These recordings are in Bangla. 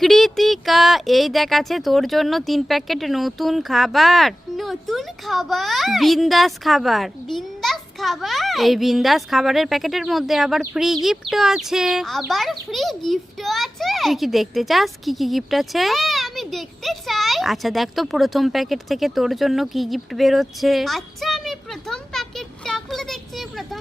কৃতিকা এই দেখ আছে তোর জন্য তিন প্যাকেট নতুন খাবার। নতুন খাবার? বিন্দাস খাবার। বিন্দাস খাবার? এই বিন্দাস খাবারের প্যাকেটের মধ্যে আবার ফ্রি গিফটও আছে। আবার ফ্রি গিফটও আছে? তুই কি দেখতে চাস? কি কি গিফট আছে? হ্যাঁ আমি দেখতে চাই। আচ্ছা দেখ তো প্রথম প্যাকেট থেকে তোর জন্য কি গিফট বেরোচ্ছে। আচ্ছা আমি প্রথম প্যাকেটটা খুলে দেখছি। প্রথম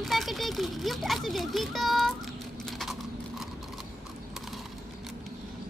প্যাকেটে কি গিফট আছে দেখি তো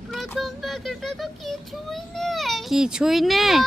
প্রথম প্যাকেটে তো কিছুই নেই।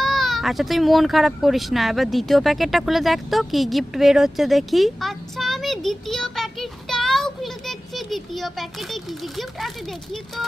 আচ্ছা তুই মন খারাপ করিস না। এবার দ্বিতীয় প্যাকেটটা খুলে দেখ তো কি গিফট বেরোচ্ছে দেখি। আচ্ছা আমি দ্বিতীয় প্যাকেটটাও খুলে দেখছি। দ্বিতীয় প্যাকেটে কি কি গিফট আছে দেখি তো।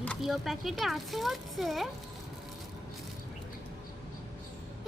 দ্বিতীয় প্যাকেটে আছে হচ্ছে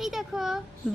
এই দেখো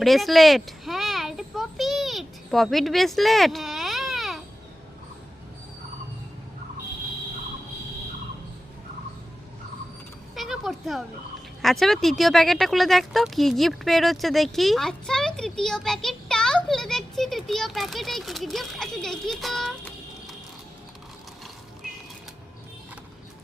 ব্রেসলেট হ্যাঁ এটা পপিট পপিট ব্রেসলেট হ্যাঁ। পড়তে হবে। আচ্ছা এবার তৃতীয় প্যাকেটটা খুলে দেখ তো কি গিফট বেরোচ্ছে দেখি। আচ্ছা আমি তৃতীয় প্যাকেটটাও খুলে দেখছি তৃতীয় প্যাকেটে কি কি গিফট আছে দেখি তো।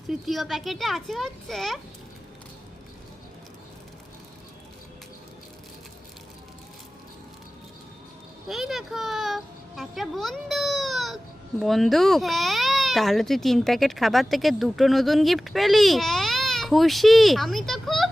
তৃতীয় প্যাকেটে আছে হচ্ছে। এই দেখো একটা বন্দুক। বন্দুক? হ্যাঁ। তাহলে তুই তিন প্যাকেট খাবার থেকে দুটো নতুন গিফট পেলি? হ্যাঁ। খুশি। আমি তো খুব